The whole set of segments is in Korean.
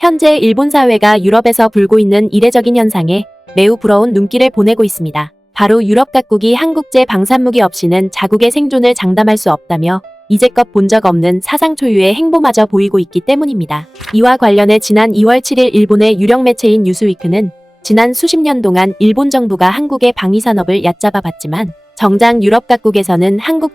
현재 일본 사회가 유럽에서 불고 있는 이례적인 현상에 매우 부러운 눈길을 보내고 있습니다. 바로 유럽 각국이 한국제 방산무기 없이는 자국의 생존을 장담할 수 없다며 이제껏 본 적 없는 사상 초유의 행보마저 보이고 있기 때문입니다. 이와 관련해 지난 2월 7일 일본의 유력 매체인 뉴스위크는 지난 수십 년 동안 일본 정부가 한국의 방위산업을 얕잡아 봤지만 정작 유럽 각국에서는 한국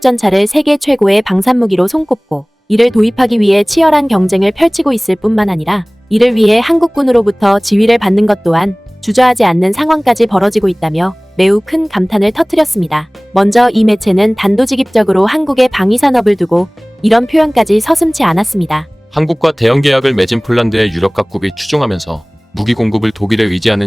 전차를 세계 최고의 방산무기로 손꼽고 이를 도입하기 위해 치열한 경쟁을 펼치고 있을 뿐만 아니라 이를 위해 한국군으로부터 지휘를 받는 것 또한 주저하지 않는 상황까지 벌어지고 있다며 매우 큰 감탄을 터뜨렸습니다. 먼저 이 매체는 단도직입적으로 한국의 방위산업을 두고 이런 표현까지 서슴지 않았습니다. 한국과 대형 계약을 맺은 폴란드의 유럽 각국이 추종하면서 무기 공급을 독일에 의지하는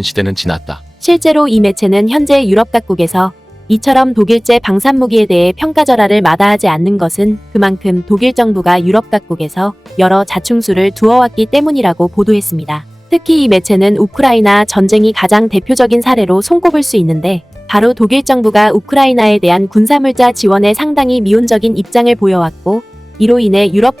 시대는 지났다. 실제로 이 매체는 현재 유럽 각국에서 이처럼 독일제 방산무기에 대해 평가절하를 마다하지 않는 것은 그만큼 독일 정부가 유럽 각국에서 여러 자충수를 두어왔기 때문이라고 보도했습니다. 특히 이 매체는 우크라이나 전쟁이 가장 대표적인 사례로 손꼽을 수 있는데 바로 독일 정부가 우크라이나에 대한 군사물자 지원에 상당히 미온적인 입장을 보여왔고 이로 인해 유럽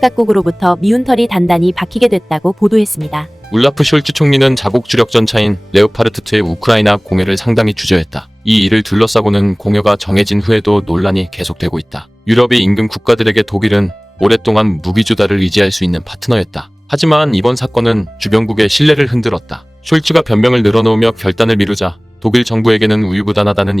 각국으로부터 미운털이 단단히 박히게 됐다고 보도했습니다. 울라프 숄츠 총리는 자국 주력 전차인 레오파르트2의 우크라이나 공여를 상당히 주저했다. 이 일을 둘러싸고는 공여가 정해진 후에도 논란이 계속되고 있다. 유럽의 인근 국가들에게 독일은 오랫동안 무기 조달을 의지할 수 있는 파트너였다. 하지만 이번 사건은 주변국의 신뢰를 흔들었다. 숄츠가 변명을 늘어놓으며 결단을 미루자 독일 정부에게는 우유부단하다는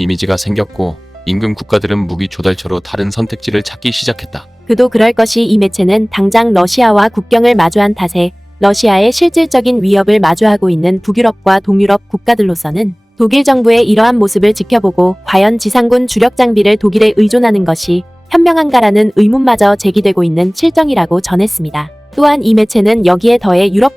이미지가 생겼고 인근 국가들은 무기 조달처로 다른 선택지를 찾기 시작했다. 그도 그럴 것이 이 매체는 당장 러시아와 국경을 마주한 탓에 러시아의 실질적인 위협을 마주하고 있는 북유럽과 동유럽 국가들로서는 독일 정부의 이러한 모습을 지켜보고 과연 지상군 주력 장비를 독일에 의존하는 것이 현명한가라는 의문마저 제기되고 있는 실정이라고 전했습니다. 또한 이 매체는 여기에 더해 유럽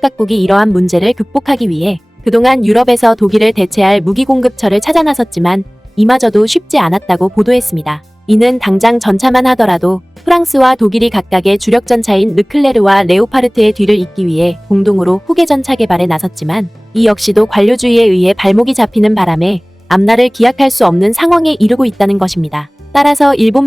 각국이 이러한 문제를 극복하기 위해 그동안 유럽에서 독일을 대체할 무기 공급처를 찾아 나섰지만 이마저도 쉽지 않았다고 보도했습니다. 이는 당장 전차만 하더라도 프랑스와 독일이 각각의 주력 전차인 르클레르와 레오파르트의 뒤를 잇기 위해 공동으로 후계 전차 개발에 나섰지만 이 역시도 관료주의에 의해 발목이 잡히는 바람에 앞날을 기약할 수 없는 상황에 이르고 있다는 것입니다. 따라서 일본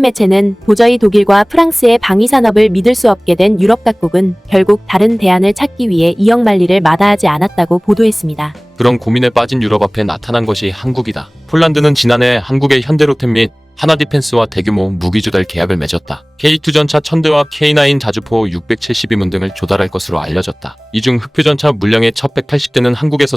매체는 도저히 독일과 프랑스의 방위 산업을 믿을 수 없게 된 유럽 각국은 결국 다른 대안을 찾기 위해 이역 만리를 마다하지 않았다고 보도했습니다. 그런 고민에 빠진 유럽 앞에 나타난 것이 한국이다. 폴란드는 지난해 한국의 현대로템 및 하나디펜스와 대규모 무기 조달 계약을 맺었다. K2 전차 1000대와 K9 자주포 672문 등을 조달할 것으로 알려졌다. 이 중 흑표 전차 물량의 첫 180대는 한국에서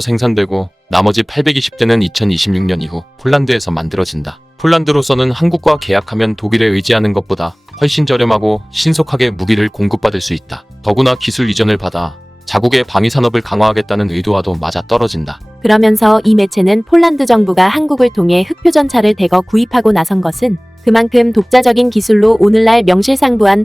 생산되고 나머지 820대는 2026년 이후 폴란드에서 만들어진다. 폴란드로서는 한국과 계약하면 독일에 의지하는 것보다 훨씬 저렴하고 신속하게 무기를 공급받을 수 있다. 더구나 기술 이전을 받아 자국의 방위 산업을 강화하겠다는 의도와도 맞아 떨어진다. 그러면서 이 매체는 폴란드 정부가 한국을 통해 흑표 전차를 대거 구입하고 나선 것은 그만큼 독자적인 기술로 오늘날 명실상부한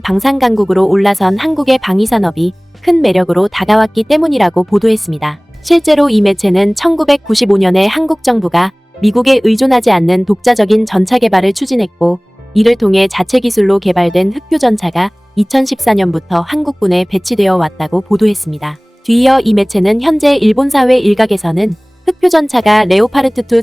방산 강국으로 올라선 한국의 방위 산업이 큰 매력으로 다가왔기 때문이라고 보도했습니다. 실제로 이 매체는 1995년에 한국 정부가 미국에 의존하지 않는 독자적인 전차 개발을 추진했고 이를 통해 자체 기술로 개발된 흑표 전차가 2014년부터 한국군에 배치되어 왔다고 보도했습니다. 뒤이어 이 매체는 현재 일본 사회 일각에서는 흑표 전차가 레오파르트2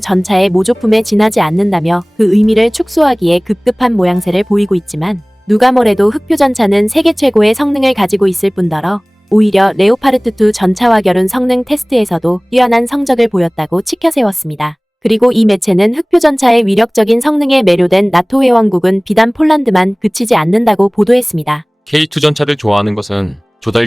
전차의 모조품에 지나지 않는다며 그 의미를 축소하기에 급급한 모양새를 보이고 있지만 누가 뭐래도 흑표 전차는 세계 최고의 성능을 가지고 있을 뿐더러 오히려 레오파르트2 전차와 결은 성능 테스트에서도 뛰어난 성적을 보였다고 치켜세웠습니다. 그리고 이 매체는 흑표 전차의 위력적인 성능에 매료된 나토 회원국은 비단 폴란드만 그치지 않는다고 보도했습니다. K2 전차를 좋아하는 것은 조달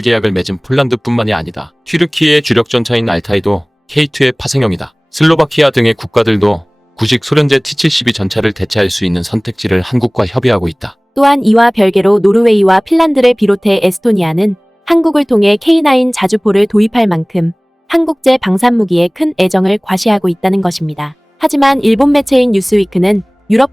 계약을 맺은 폴란드뿐만이 아니다. 튀르키의 주력 전차인 알타이도 K2의 파생형이다. 슬로바키아 등의 국가들도 구식 소련제 T-72 전차를 대체할 수 있는 선택지를 한국과 협의하고 있다. 또한 이와 별개로 노르웨이와 핀란드를 비롯해 에스토니아는 한국을 통해 K9 자주포를 도입할 만큼 한국제 방산무기에 큰 애정을 과시하고 있다는 것입니다. 하지만 일본 매체인 뉴스위크는 유럽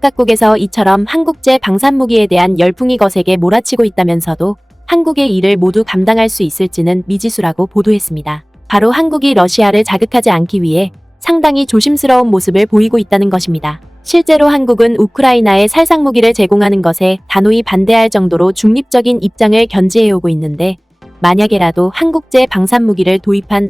각국에서 이처럼 한국제 방산무기에 대한 열풍이 거세게 몰아치고 있다면서도 한국의 일을 모두 감당할 수 있을지는 미지수라고 보도했습니다. 바로 한국이 러시아를 자극하지 않기 위해 상당히 조심스러운 모습을 보이고 있다는 것입니다. 실제로 한국은 우크라이나에 살상무기를 제공하는 것에 단호히 반대할 정도로 중립적인 입장을 견지해오고 있는데 만약에라도 한국제 방산무기를 도입한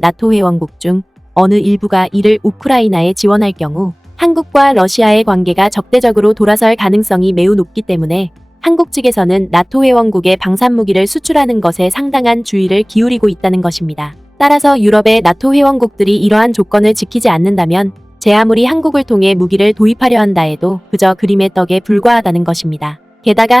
나토 회원국 중 어느 일부가 이를 우크라이나에 지원할 경우 한국과 러시아의 관계가 적대적으로 돌아설 가능성이 매우 높기 때문에 한국 측에서는 나토 회원국의 방산무기를 수출하는 것에 상당한 주의를 기울이고 있다는 것입니다. 따라서 유럽의 나토 회원국들이 이러한 조건을 지키지 않는다면 제 아무리 한국을 통해 무기를 도입하려 한다 해도 그저 그림의 떡에 불과하다는 것입니다. 게다가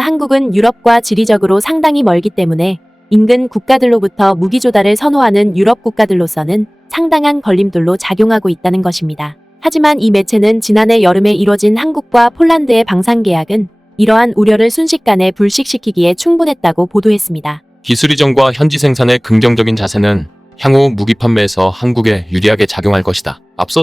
한국은 유럽과 지리적으로 상당히 멀기 때문에 인근 국가들로부터 무기 조달을 선호하는 유럽 국가들로서는 상당한 걸림돌로 작용하고 있다는 것입니다. 하지만 이 매체는 지난해 여름에 이뤄진 한국과 폴란드의 방산 계약은 이러한 우려를 순식간에 불식시키기에 충분했다고 보도했습니다. 기술 이전과 현지 생산의 긍정적인 자세는 향후 무기 판매에서 한국에 유리하게 작용할 것이다. 앞서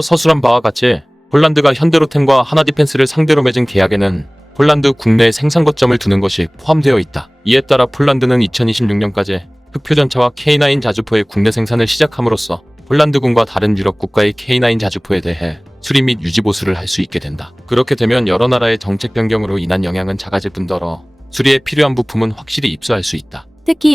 서술한 바와 같이 폴란드가 현대로템과 하나디펜스를 상대로 맺은 계약에는 폴란드 국내 생산 거점을 두는 것이 포함되어 있다. 이에 따라 폴란드는 2026년까지 흑표전차와 K9 자주포의 국내 생산을 시작함으로써 폴란드군과 다른 유럽 국가의 K9 자주포에 대해 수리 및 유지 보수를 할 수 있게 된다. 그렇게 되면 여러 나라의 정책 변경으로 인한 영향은 작아질 뿐더러 수리에 필요한 부품은 확실히 입수할 수 있다. 특히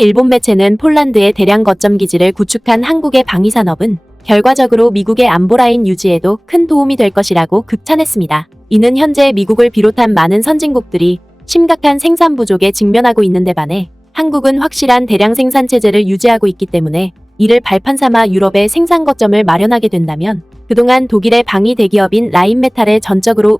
일본 매체는 폴란드의 대량 거점 기지를 구축한 한국의 방위 산업은 결과적으로 미국의 안보 라인 유지에도 큰 도움이 될 것이라고 극찬했습니다. 이는 현재 미국을 비롯한 많은 선진국들이 심각한 생산 부족에 직면하고 있는 데 반해 한국은 확실한 대량 생산 체제를 유지하고 있기 때문에 이를 발판 삼아 유럽의 생산 거점을 마련하게 된다면 그동안 독일의 방위 대기업인 라인메탈에 전적으로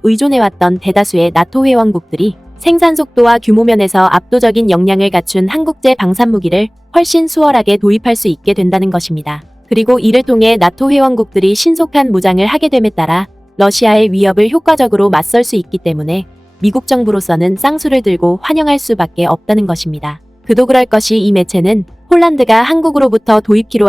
의존해왔던 대다수의 나토 회원국들이 생산 속도와 규모 면에서 압도적인 역량을 갖춘 한국제 방산 무기를 훨씬 수월하게 도입할 수 있게 된다는 것입니다. 그리고 이를 통해 나토 회원국들이 신속한 무장을 하게 됨에 따라 러시아의 위협을 효과적으로 맞설 수 있기 때문에 미국 정부로서는 쌍수를 들고 환영할 수밖에 없다는 것입니다. 그도 그럴 것이 이 매체는 폴란드가 한국으로부터 도입키로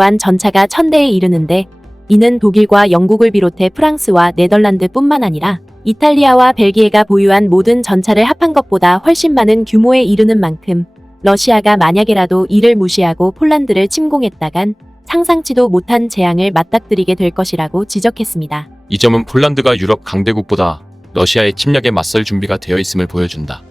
한 전차가 천대에 이르는데 이는 독일과 영국을 비롯해 프랑스와 네덜란드뿐만 아니라 이탈리아와 벨기에가 보유한 모든 전차를 합한 것보다 훨씬 많은 규모에 이르는 만큼 러시아가 만약에라도 이를 무시하고 폴란드를 침공했다간 상상치도 못한 재앙을 맞닥뜨리게 될 것이라고 지적했습니다. 이 점은 폴란드가 유럽 강대국보다 러시아의 침략에 맞설 준비가 되어 있음을 보여준다.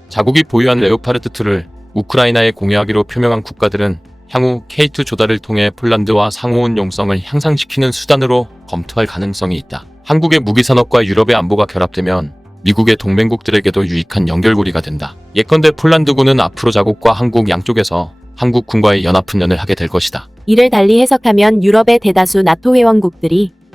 자국이 보유한 레오파르트 2를 우크라이나에 공유하기로 표명한 국가들은 향후 K2 조달을 통해 폴란드와 상호운 용성을 향상시키는 수단으로 검토할 가능성이 있다. 한국의 무기 산업과 유럽의 안보가 결합되면 미국의 동맹국들에게도 유익한 연결고리가 된다. 예컨대 폴란드군은 앞으로 자국과 한국 양쪽에서 한국군과의 연합훈련을 하게 될 것이다. 이를 달리 해석하면 유럽의 대다수 나토 회원국들이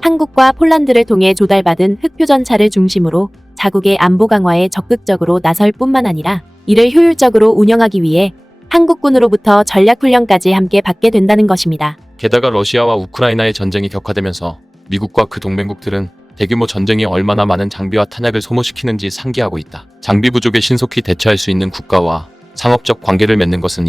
한국과 폴란드를 통해 조달받은 흑표전차를 중심으로 자국의 안보 강화에 적극적으로 나설 뿐만 아니라 이를 효율적으로 운영하기 위해 한국군으로부터 전략훈련까지 함께 받게 된다는 것입니다. 게다가 러시아와 우크라이나의 전쟁이 격화되면서 미국과 그 동맹국들은 대규모 전쟁이 얼마나 많은 장비와 탄약을 소모시키는지 상기하고 있다. 장비 부족에 신속히 대처할 수 있는 국가와 상업적 관계를 맺는 것은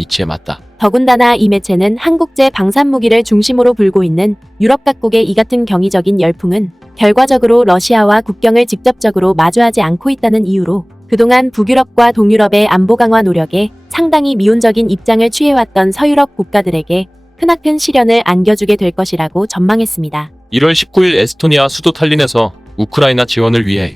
이치에 맞다. 더군다나 이 매체는 한국제 방산 무기를 중심으로 불고 있는 유럽 각국의 이 같은 경이적인 열풍은 결과적으로 러시아와 국경을 직접적으로 마주하지 않고 있다는 이유로 그동안 북유럽과 동유럽의 안보 강화 노력에 상당히 미온적인 입장을 취해왔던 서유럽 국가들에게 크나큰 시련을 안겨주게 될 것이라고 전망했습니다. 1월 19일 에스토니아 수도 탈린에서 우크라이나 지원을 위해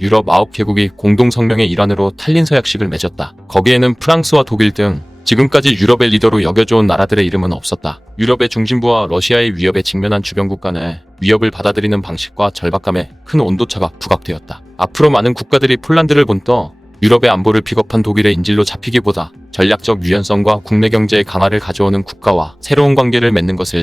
유럽 9개국이 공동 성명의 일환으로 탈린 서약식을 맺었다. 거기에는 프랑스와 독일 등 지금까지 유럽의 리더로 여겨져온 나라들의 이름은 없었다. 유럽의 중심부와 러시아의 위협에 직면한 주변국 간의 위협을 받아들이는 방식과 절박감에 큰 온도차가 부각되었다. 앞으로 많은 국가들이 폴란드를 본떠 유럽의 안보를 픽업한 독일의 인질로 잡히기보다 전략적 유연성과 국내 경제의 강화를 가져오는 국가와 새로운 관계를 맺는 것을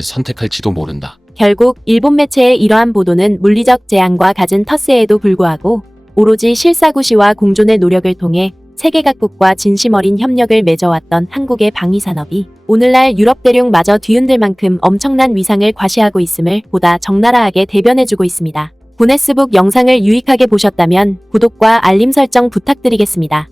선택할지도 모른다. 결국 일본 매체의 이러한 보도는 물리적 재앙과 갖은 텃세에도 불구하고 오로지 실사구시와 공존의 노력을 통해 세계 각국과 진심 어린 협력을 맺어왔던 한국의 방위 산업이 오늘날 유럽 대륙마저 뒤흔들 만큼 엄청난 위상을 과시하고 있음을 보다 적나라하게 대변해주고 있습니다. 구네스북 영상을 유익하게 보셨다면 구독과 알림 설정 부탁드리겠습니다.